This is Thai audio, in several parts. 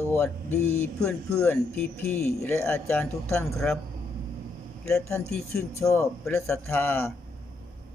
สวัสดีเพื่อนเพื่อนพี่พี่ๆและอาจารย์ทุกท่านครับ และท่านที่ชื่นชอบและศรัทธา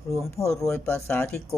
หลวงพ่อรวยภาษาทิโก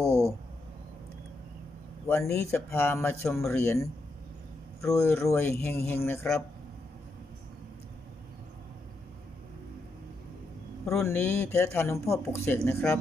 วันนี้จะพามาชมเหรียญรวยรวยเฮงเฮงนะครับ รุ่นนี้แท้ทานหลวงพ่อปลุกเสกนะครับ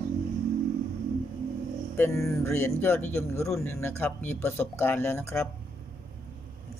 เป็นเหรียญยอดนิยมอยู่รุ่นหนึ่งนะครับ มีประสบการณ์แล้วนะครับ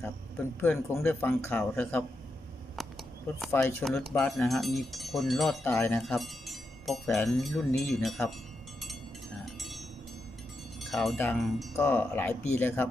ครับเพื่อนๆคงได้ฟังข่าวนะครับรถไฟชนรถบัสนะฮะมีคนรอดตายนะครับพกแหวนรุ่นนี้อยู่นะครับ ข่าวดังก็หลายปีแล้วครับ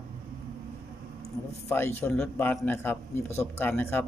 รถไฟชนรถบัสนะครับ มีประสบการณ์นะครับ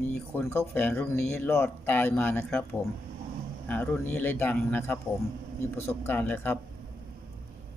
มีคนเข้าแฝงรุ่นนี้รอดตายมานะครับ ผมรุ่นนี้เลยดังนะครับ ผมมีประสบการณ์เลยครับ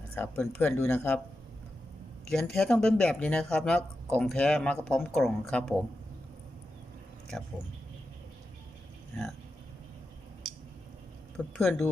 นะครับเพื่อนๆดูนะครับ เหรียญแท้ต้องเป็นแบบนี้นะครับนะกล่องแท้มากับพร้อมกล่องครับผม ครับผมนะเพื่อนๆดู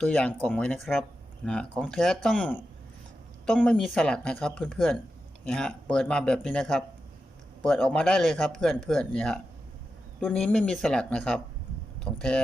ตัวอย่างกล่องไว้นะครับนะของแท้ต้องต้องไม่มีสลักนะครับ เพื่อนๆนี่ฮะเปิดมาแบบนี้นะครับ เปิดออกมาได้เลยครับ เพื่อนเพื่อนนี่ฮะรุ่นนี้ไม่มีสลักนะครับของแท้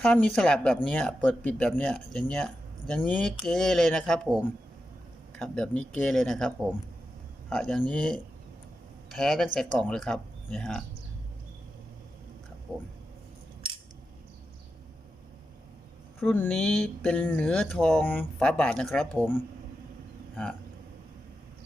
ถ้ามีสลักแบบนี้เปิดปิดแบบเนี้ยอย่างเงี้ยอย่างนี้เก๋เลยนะครับผม ครับ แบบนี้เกเลยนะครับผมฮะอย่างนี้แท้ตั้งแต่กล่องเลยครับนี่ฮะครับผมรุ่นนี้เป็นเนื้อทองฝาบาทนะครับผมฮะ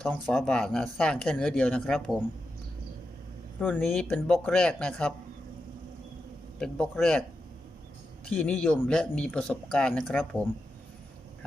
ทองฝาบาทนะสร้างแค่เนื้อเดียวนะครับผม รุ่นนี้เป็นบล็อกแรกนะครับ เป็นบล็อกแรกที่นิยมและมีประสบการณ์นะครับผม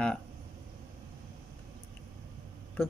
ฮะ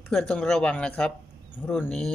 เพื่อนๆต้องระวังนะครับ รุ่นนี้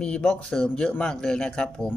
มีบล็อกเสริมเยอะมากเลยนะครับ ผม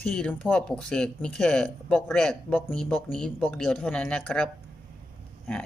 ที่หลวงพ่อปลุกเสกมีแค่บล็อกแรกบล็อกนี้บล็อกนี้บล็อกเดียวเท่านั้นนะครับ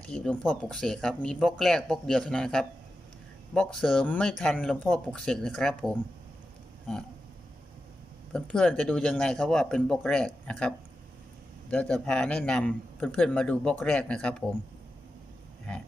ที่หลวงพ่อปลุกเสกครับ มีบล็อกแรกบล็อกเดียวเท่านั้นครับบล็อกเสริมไม่ทันหลวงพ่อปลุกเสกนะครับ ผมเพื่อนๆจะดูยังไงครับว่าเป็นบล็อกแรกนะครับเดี๋ยวจะพาแนะนำเพื่อนๆมาดูบล็อกแรกนะครับ ผมฮะ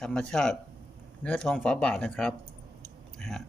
ธรรมชาติ เนื้อทองฝาบาทนะครับนะฮะ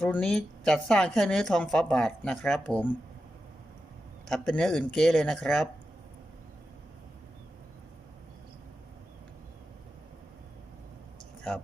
รุ่นนี้จัดสร้างแค่เนื้อทองฝาบาทนะครับผมถ้าเป็นเนื้ออื่นเก๊เลยนะครับครับ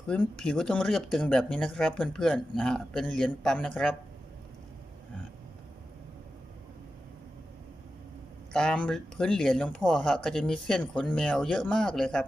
พื้นผิวต้องเรียบตึงแบบนี้นะครับเพื่อนๆนะฮะเป็นเหรียญปั๊มนะครับ ตามพื้นเหรียญหลวงพ่อฮะก็จะมีเส้นขนแมวเยอะมากเลยครับ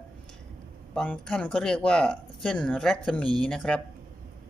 บางท่านก็เรียกว่าเส้นรัศมีนะครับ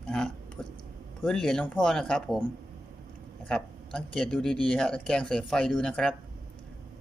นะฮะพื้นเหรียญหลวงพ่อนะครับผมนะครับสังเกตดูดีๆฮะแกงใส่ไฟดูนะครับ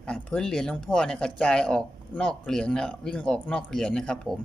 อ่าพื้นเหรียญหลวงพ่อเนี่ยกระจายออกนอกเหรียญนะวิ่งออกนอกเหรียญนะครับผม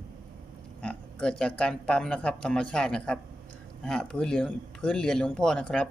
อ่าเกิดจากการปั๊มนะครับ ธรรมชาตินะครับนะฮะพื้นเหรียญพื้นเหรียญหลวงพ่อนะครับ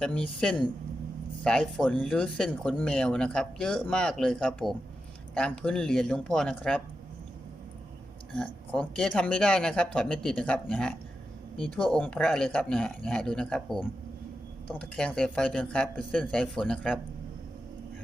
จะมีเส้น สายฝนหรือเส้นขนแมวนะครับ เยอะมากเลยครับผม ตามพื้นเหรียญหลวงพ่อนะครับของเก๊ทำไม่ได้นะครับ ถอดไม่ติดนะครับนะฮะมีทั่วองค์พระเลยครับนะฮะนะฮะดูนะครับ ผม ต้องตะแคงสายไฟเด้วยนครับเป็นเส้นสายฝนนะครับ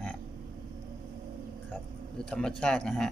ฮะครับดูธรรมชาตินะฮะ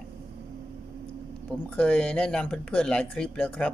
ผมเคยแนะนำเพื่อนๆหลายคลิปแล้วครับ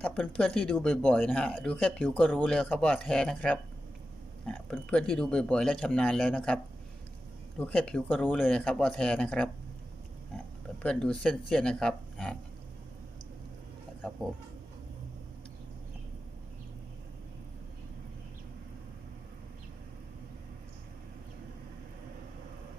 ถ้าเพื่อนๆที่ดูบ่อยๆนะฮะดูแค่ผิวก็รู้แล้วครับว่าแท้นะครับ เพื่อนๆที่ดูบ่อยๆ และชำนาญแล้วนะครับ ดูแค่ผิวก็รู้เลยนะครับ ว่าแท้นะครับเพื่อนๆดูเส้นเสี้ยนนะครับนะครับผม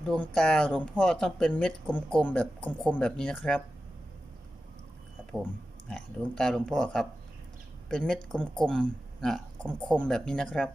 ดวงตาหลวงพ่อต้องเป็นเม็ดกลมๆแบบคมๆแบบนี้นะครับ ครับผมดวงตาหลวงพ่อครับ เป็นเม็ดกลมๆนะคมๆแบบนี้นะครับ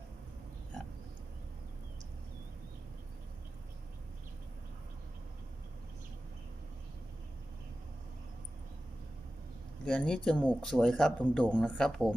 เหรียญนี้จมูกสวยครับโด่งๆนะครับ ผม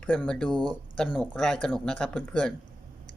เพื่อนมาดูกระหนกลายกระหนกนะครับ เพื่อน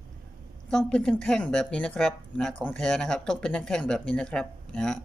ๆต้องเป็นแท่งๆแบบนี้นะครับนะของแท้นะครับ ต้องเป็นแท่งๆแบบนี้นะครับนะฮะ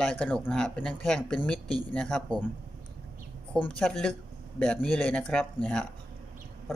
ลายกระหนกนะฮะเป็นแท่งๆเป็นมิตินะครับ ผมคมชัดลึกแบบนี้เลยนะครับเนี่ยฮะ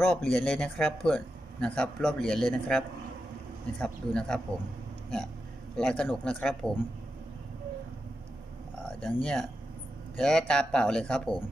รอบเหรียญเลยนะครับ เพื่อนนะครับ รอบเหรียญเลยนะครับนี่ครับดูนะครับผมเนี่ยลายกระหนกนะครับผมอย่างเนี้ย แท้ตาเปล่าเลยครับผม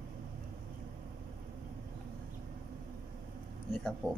นี่ครับผม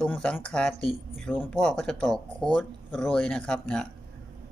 ตรงสังคาติหลวงพ่อก็จะตอกโค้ดโรยนะครับเนี่ย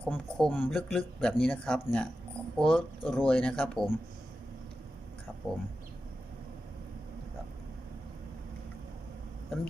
คมคมๆลึกๆแบบนี้นะครับเนี่ยโค้ดโรยนะครับผม ครับผม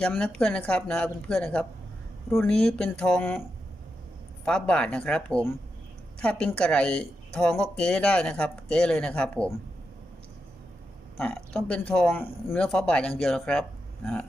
ย้ำๆนะเพื่อนนะครับนะเพื่อนๆนะครับ รุ่นนี้เป็นทองฟ้าบาทนะครับผม ถ้าเป็นกระไร ทองก็เก๊ได้นะครับ เก๊เลยนะครับ ผมอะต้องเป็นทองเนื้อฟ้าบาทอย่างเดียวนะครับนะฮะ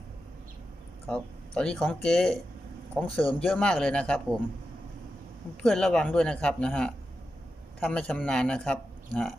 ครับตอนนี้ของเก๊ของเสริมเยอะมากเลยนะครับ ผม เพื่อนระวังด้วยนะครับนะฮะถ้าไม่ชำนาญนะครับนะ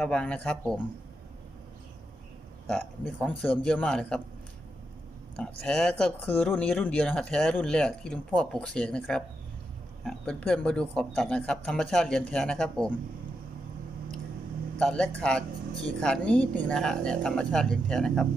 ระวังนะครับ ผมก็มีของเสริมเยอะมากเลยครับแท้ก็คือรุ่นนี้รุ่นเดียวนะครับแท้รุ่นแรกที่หลวงพ่อปลูกเสกนะครับ เพื่อนๆมาดูขอบตัดนะครับ ธรรมชาติเหรียญแท้นะครับผม ตัดและขาดฉีกขาดนิดหนึ่งนะฮะเนี่ยธรรมชาติเหรียญแท้นะครับ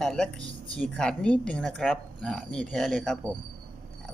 ตัดและฉีกขาดนิดหนึ่งนะครับอ่านี่แท้เลยครับผม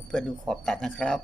เพื่อนดูขอบตัดนะครับ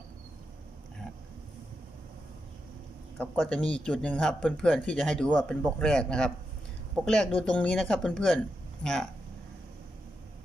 ครับก็จะมีอีกจุดหนึ่งครับ เพื่อนๆที่จะให้ดูว่าเป็นบล็อกแรกนะครับบล็อกแรกดูตรงนี้นะครับ เพื่อนๆนฮะ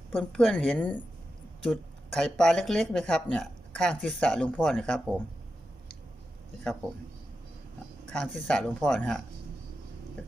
เพื่อนๆเห็นจุดไข่ปลาเล็กๆไหมครับเนี่ย ข้างศีรษะหลวงพ่อเนี่ยครับ ผมนี่ครับผม ข้างศีรษะหลวงพ่อนะฮะ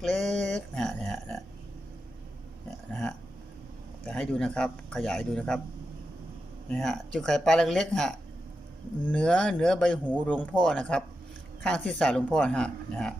เล็กๆนะฮะเนี่ยฮะเนี่ยนะฮะจะให้ดูนะครับ ขยายดูนะครับนี่ฮะจุดไข่ปลาเล็กๆฮะเนื้อเนื้อใบหูหลวงพ่อนะครับ ข้างศีรษะหลวงพ่อนะฮะนะฮะ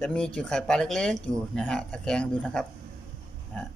จะมีจุดไข่ปลาเล็กๆอยู่นะฮะตะแคงดูนะครับฮะ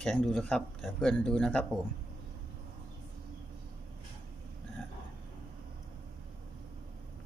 แข็งดูนะครับแต่เพื่อนดูนะครับผม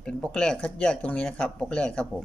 เป็นบล็อกแรกคัดแยกตรงนี้นะครับบล็อกแรกครับผม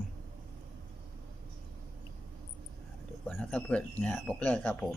ดูก่อนนะครับเพื่อนนะฮะบล็อกแรกครับผม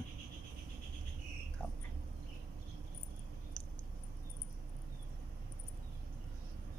ครับ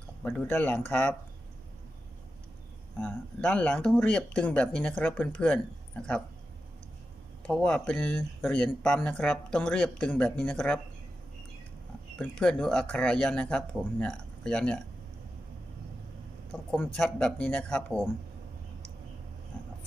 ครับมาดูด้านหลังครับด้านหลังต้องเรียบตึงแบบนี้นะครับเพื่อนๆนะครับ เพราะว่าเป็นเหรียญปั๊มนะครับ ต้องเรียบตึงแบบนี้นะครับเพื่อนๆดูอักขระยันนะครับ ผมเนี่ยอักขรยันเนี่ย ต้องคมชัดแบบนี้นะครับผม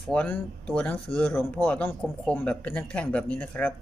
ฟอนต์ตัวหนังสือหลวงพ่อต้องคมๆแบบเป็นแท่งๆแบบนี้นะครับ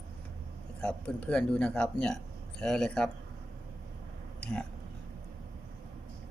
ครับเพื่อนๆดูนะครับเนี่ยแท้เลยครับฮะ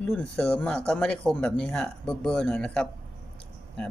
รุ่นเสริมอะก็ไม่ได้คมแบบนี้ฮะเบอร์ๆหน่อยนะครับ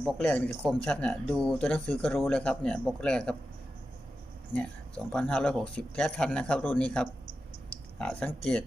บล็อกแรกนี่จะคมชัดเนะดูตัวหนังสือก็รู้เลยครับเนี่ยบล็อกแรกครับเนี่ย2,560แท้ทันนะครับ รุ่นนี้ครับสังเกต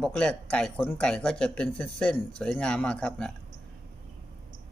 บล็อกแรกไก่ขนไก่ก็จะเป็นเส้นๆสวยงามมากครับนะ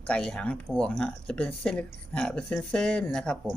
ไก่หางพวงฮะจะเป็นเส้นฮะเป็นเส้นๆนะครับ ผม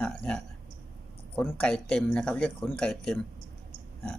ฮะเนี่ยขนไก่เต็มนะครับ เรียกขนไก่เต็มฮะ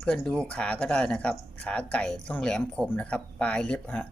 เพื่อนๆดูขาก็ได้นะครับ ขาไก่ต้องแหลมคมนะครับ ปลายเล็บฮะ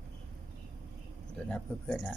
ดูนะเพื่อนๆนะ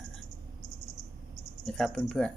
นี่ครับเพื่อน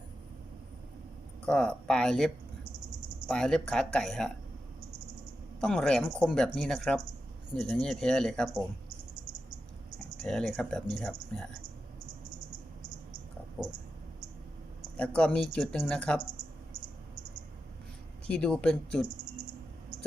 ๆก็ปลายเล็บ ปลายเล็บขาไก่ฮะต้องแหลมคมแบบนี้นะครับนี่อย่างนี้แท้เลยครับผมแท้เลยครับแบบนี้ครับเนี่ยครับผมแล้วก็มีจุดหนึ่งนะครับ ที่ดูเป็นจุด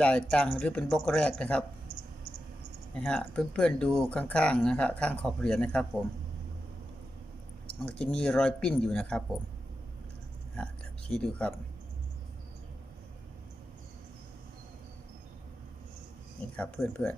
จ่ายตังหรือเป็นบล็อกแรกนะครับนะฮะเพื่อนๆดูข้างๆนะครับข้างขอบเหรียญนะครับผมมันจะมีรอยปิ้นอยู่นะครับผมฮะชี้ดูครับ นี่ครับเพื่อนเพื่อน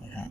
นี่ฮะ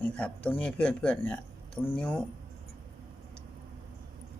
นี่ครับ ตรงนี้เพื่อนเพื่อนเนี่ยตรงนิ้ว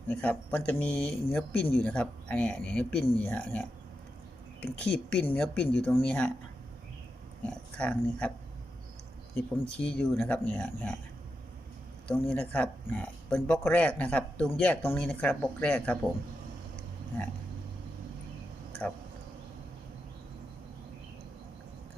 นี่ครับ มันจะมีเนื้อปิ้นอยู่นะครับอันนี้เนื้อปิ้นนี่ฮะเนี่ยเป็นขี้ปิ้นเนื้อปิ้นอยู่ตรงนี้ฮะเนี่ยข้างนี้ครับ ที่ผมชี้อยู่นะครับเนี่ยเนี่ยตรงนี้นะครับนะเป็นบล็อกแรกนะครับ ตรงแยกตรงนี้นะครับบล็อกแรกครับผมนะครับ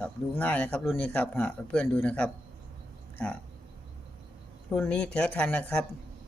ครับดูง่ายนะครับรุ่นนี้ครับฮะเพื่อนดูนะครับฮะรุ่นนี้แท้ทันนะครับ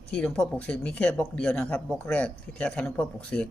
ที่หลวงพ่อปลุกเสกมีแค่บล็อกเดียวนะครับบล็อกแรกที่แท้ทันหลวงพ่อปลุกเสก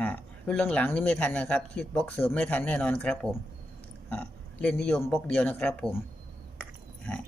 ฮะรุ่นหลังๆนี่ไม่ทันนะครับ ที่บล็อกเสริมไม่ทันแน่นอนครับผมฮะเล่นนิยมบล็อกเดียวนะครับผมฮะ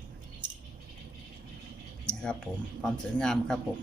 นะครับผมความสวยงามครับผม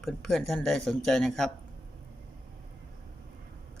เพื่อนๆท่านใดสนใจนะครับ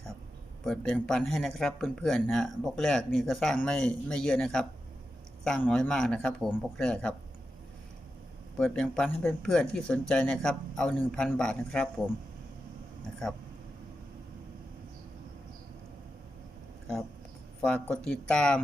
ครับ เปิดแบ่งปันให้นะครับเพื่อนๆฮะบล็อกแรกนี่ก็สร้างไม่ไม่เยอะนะครับ สร้างน้อยมากนะครับ ผมบล็อกแรกครับ เปิดแบ่งปันให้เพื่อนๆที่สนใจนะครับ เอา1,000บาทนะครับ ผมนะครับ ครับฝากกดติดตาม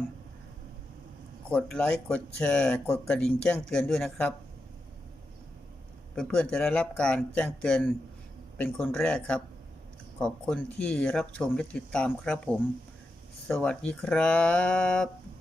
กดไลค์กดแชร์ กดกระดิ่งแจ้งเตือนด้วยนะครับ เพื่อนๆจะได้รับการแจ้งเตือนเป็นคนแรกครับ ขอบคุณที่รับชมและติดตามครับผม สวัสดีครับ